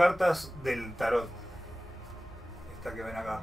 cartas del tarot. Esta que ven acá.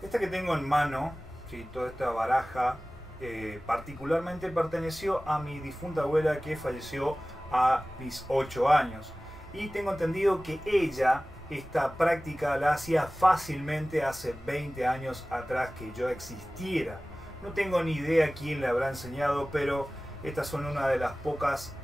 Esta que tengo en mano, ¿sí? toda esta baraja, eh, particularmente perteneció a mi difunta abuela que falleció a mis 8 años. Y tengo entendido que ella esta práctica la hacía fácilmente hace 20 años atrás que yo existiera. No tengo ni idea quién le habrá enseñado, pero estas son una de las pocas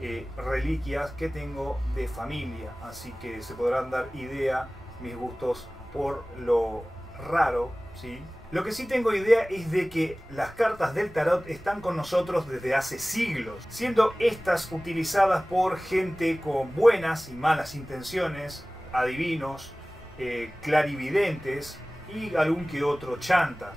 eh, reliquias que tengo de familia. Así que se podrán dar idea mis gustos por lo raro, ¿sí? Lo que sí tengo idea es de que las cartas del tarot están con nosotros desde hace siglos, siendo estas utilizadas por gente con buenas y malas intenciones, adivinos, eh, clarividentes y algún que otro chanta.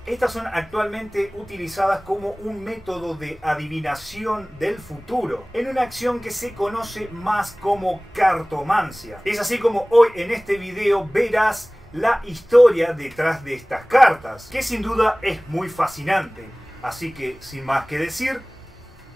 Estas son actualmente utilizadas como un método de adivinación del futuro, en una acción que se conoce más como cartomancia. Es así como hoy en este video verás la historia detrás de estas cartas, que sin duda es muy fascinante. Así que, sin más que decir,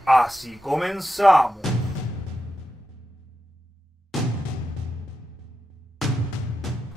así comenzamos.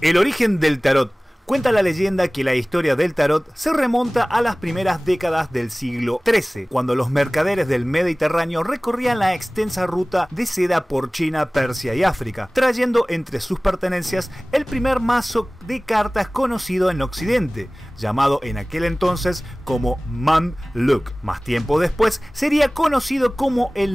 El origen del tarot. Cuenta la leyenda que la historia del tarot se remonta a las primeras décadas del siglo XIII, cuando los mercaderes del Mediterráneo recorrían la extensa ruta de seda por China, Persia y África, trayendo entre sus pertenencias el primer mazo de cartas conocido en Occidente, llamado en aquel entonces como Mamluk. Más tiempo después sería conocido como el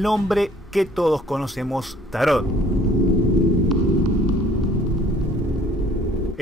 nombre que todos conocemos tarot.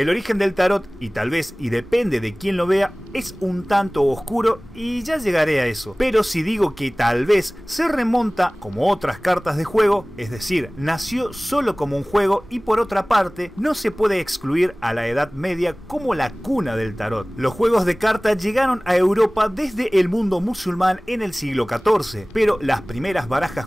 El origen del tarot, y tal vez, y depende de quién lo vea, es un tanto oscuro y ya llegaré a eso. Pero si digo que tal vez se remonta como otras cartas de juego, es decir, nació solo como un juego y por otra parte no se puede excluir a la Edad Media como la cuna del tarot. Los juegos de cartas llegaron a Europa desde el mundo musulmán en el siglo XIV, pero las primeras barajas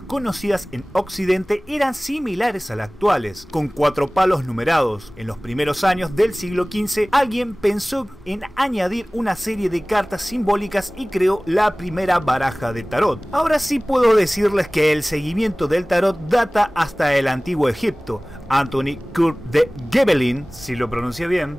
conocidas en Occidente eran similares a las actuales, con cuatro palos numerados. En los primeros años del siglo XV alguien pensó en añadir una serie de cartas simbólicas y creó la primera baraja de tarot. Ahora sí puedo decirles que el seguimiento del tarot data hasta el antiguo Egipto, Anthony Kurt de Gebelin, si lo pronuncié bien,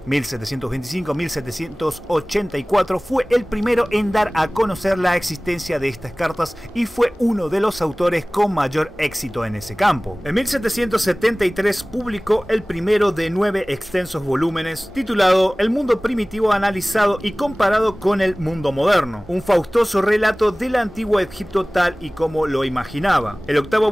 1725-1784, fue el primero en dar a conocer la existencia de estas cartas y fue uno de los autores con mayor éxito en ese campo. En 1773 publicó el primero de nueve extensos volúmenes titulado El mundo primitivo analizado y comparado con el mundo moderno, un faustoso relato del antiguo Egipto tal y como lo imaginaba. El octavo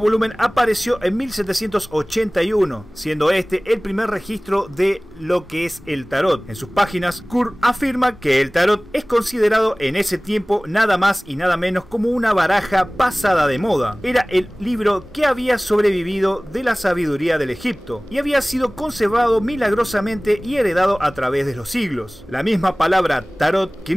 volumen apareció en 1781 siendo este el primer registro de lo que es el tarot. En sus páginas, Kurt afirma que el tarot es considerado en ese tiempo nada más y nada menos como una baraja pasada de moda. Era el libro que había sobrevivido de la sabiduría del Egipto y había sido conservado milagrosamente y heredado a través de los siglos. La misma palabra tarot, que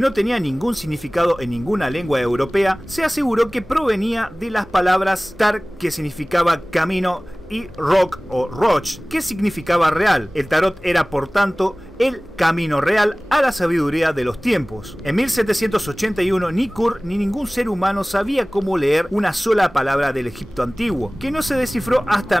no tenía ningún significado en ninguna lengua europea, se aseguró que provenía de las palabras tar, que significaba camino, y rock o roch, que significaba real. El tarot era por tanto el camino real a la sabiduría de los tiempos. En 1781 ni Kur ni ningún ser humano sabía cómo leer una sola palabra del Egipto antiguo, que no se descifró hasta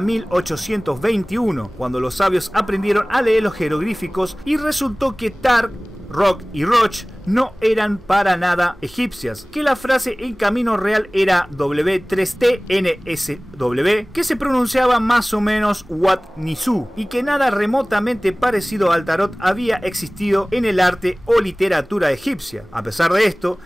1821, cuando los sabios aprendieron a leer los jeroglíficos y resultó que Tar Rock y Roch no eran para nada egipcias, que la frase en camino real era W3TNSW, que se pronunciaba más o menos Wat Nisu, y que nada remotamente parecido al tarot había existido en el arte o literatura egipcia. A pesar de esto,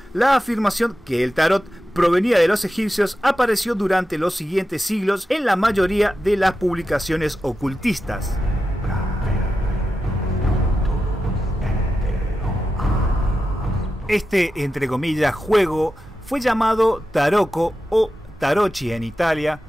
la afirmación que el tarot provenía de los egipcios apareció durante los siguientes siglos en la mayoría de las publicaciones ocultistas. Este, entre comillas, juego fue llamado Taroko o Tarochi en Italia,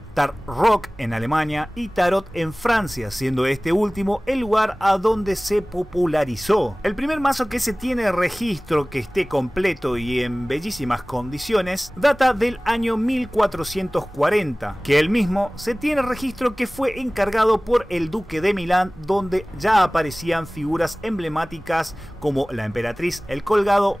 Rock en Alemania y Tarot en Francia, siendo este último el lugar a donde se popularizó. El primer mazo que se tiene registro que esté completo y en bellísimas condiciones data del año 1440, que el mismo se tiene registro que fue encargado por el duque de Milán donde ya aparecían figuras emblemáticas como la emperatriz, el colgado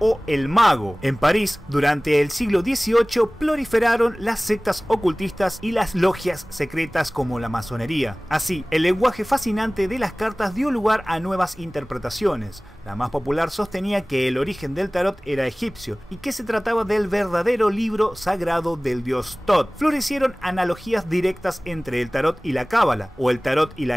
o el mago. En París, durante el siglo XVIII, proliferaron las sectas ocultistas y las logias secretas como la masonería. Así, el lenguaje fascinante de las cartas dio lugar a nuevas interpretaciones. La más popular sostenía que el origen del tarot era egipcio y que se trataba del verdadero libro sagrado del dios Tot. Florecieron analogías directas entre el tarot y la cábala, o el tarot y la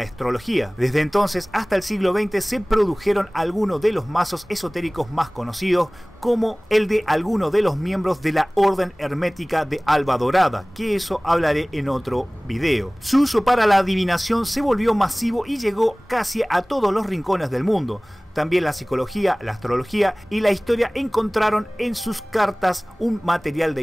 astrología. Desde entonces hasta el siglo XX se produjeron algunos de los mazos esotéricos más conocidos, como el de algunos de los miembros de la Orden Hermética de Alba Dorada, que eso hablaré en otro video. Su uso para la adivinación se volvió masivo y llegó casi a todos los rincones del mundo. También la psicología, la astrología y la historia encontraron en sus cartas un material de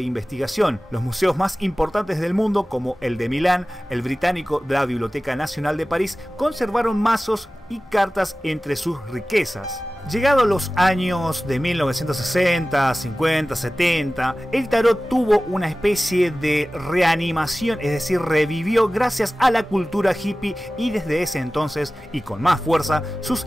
investigación. Los museos más importantes del mundo, como el de Milán, el británico de la Biblioteca Nacional de París, conservaron mazos y cartas entre sus riquezas. Llegado los años de 1960, 50, 70, el tarot tuvo una especie de reanimación, es decir, revivió gracias a la cultura hippie y desde ese entonces y con más fuerza, sus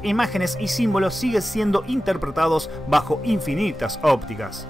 imágenes y símbolos siguen siendo interpretados bajo infinitas ópticas.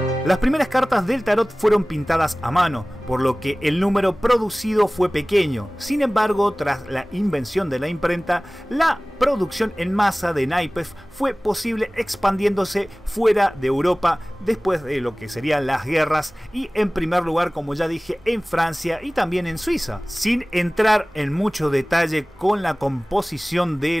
Las primeras cartas del tarot fueron pintadas a mano, por lo que el número producido fue pequeño. Sin embargo, tras la invención de la imprenta, la producción en masa de naipes fue posible expandiéndose fuera de Europa después de lo que serían las guerras y en primer lugar, como ya dije, en Francia y también en Suiza. Sin entrar en mucho detalle con la composición de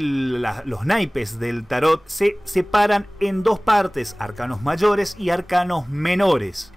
los naipes del tarot, se separan en dos partes, arcanos mayores y arcanos menores.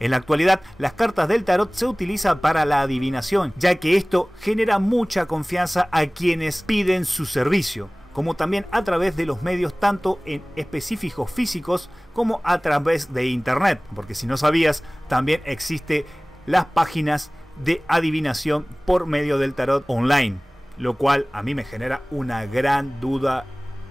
En la actualidad, las cartas del tarot se utilizan para la adivinación, ya que esto genera mucha confianza a quienes piden su servicio como también a través de los medios tanto en específicos físicos como a través de internet, porque si no sabías, también existe las páginas de adivinación por medio del tarot online, lo cual a mí me genera una gran duda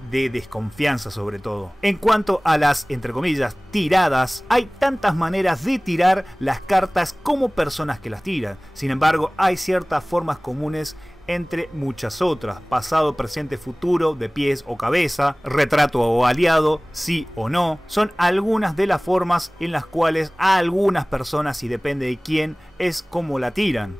de desconfianza sobre todo. En cuanto a las, entre comillas, tiradas, hay tantas maneras de tirar las cartas como personas que las tiran. Sin embargo, hay ciertas formas comunes entre muchas otras, pasado, presente, futuro, de pies o cabeza, retrato o aliado, sí o no, son algunas de las formas en las cuales a algunas personas, y depende de quién, es como la tiran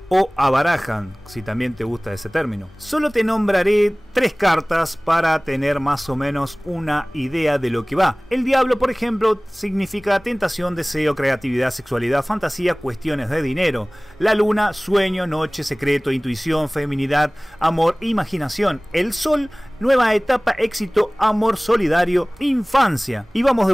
o abarajan, si también te gusta ese término. Solo te nombraré tres cartas para tener más o menos una idea de lo que va. El diablo, por ejemplo, significa tentación, deseo, creatividad, sexualidad, fantasía, cuestiones de dinero. La luna, sueño, noche, secreto, intuición, feminidad, amor, imaginación. El sol, nueva etapa, éxito, amor solidario, infancia. Y vamos de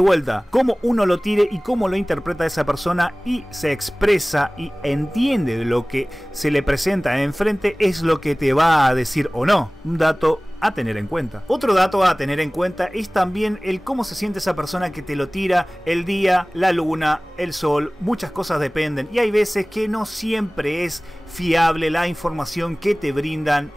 vuelta, cómo uno lo tire y cómo lo interpreta esa persona y se expresa y entiende de lo que se le presenta enfrente es lo que te va a decir o no. Un dato a tener en cuenta. Otro dato a tener en cuenta es también el cómo se siente esa persona que te lo tira, el día, la luna, el sol, muchas cosas dependen y hay veces que no siempre es fiable la información que te brindan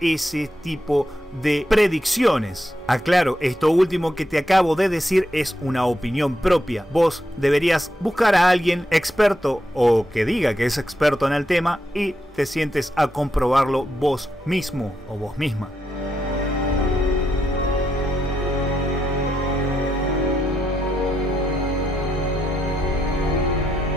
ese tipo de predicciones. Aclaro, esto último que te acabo de decir es una opinión propia. Vos deberías buscar a alguien experto o que diga que es experto en el tema y te sientes a comprobarlo vos mismo o vos misma.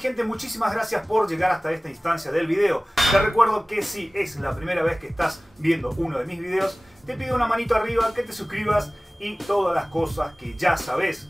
Gente, muchísimas gracias por llegar hasta esta instancia del video. Te recuerdo que si es la primera vez que estás viendo uno de mis videos, te pido una manito arriba, que te suscribas y todas las cosas que ya sabes.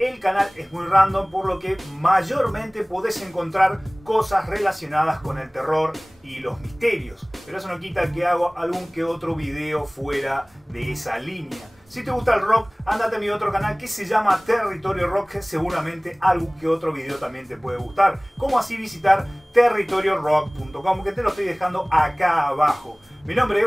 El canal es muy random, por lo que mayormente podés encontrar cosas relacionadas con el terror y los misterios. Pero eso no quita que hago algún que otro video fuera de esa línea. Si te gusta el rock, andate a mi otro canal que se llama Territorio Rock, que seguramente algún que otro video también te puede gustar. Como así visitar territoriorock.com, que te lo estoy dejando acá abajo. Mi nombre es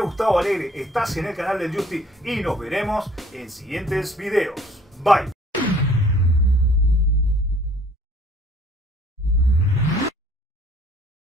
Gustavo Alegre, estás en el canal del Justy y nos veremos en siguientes videos. Bye.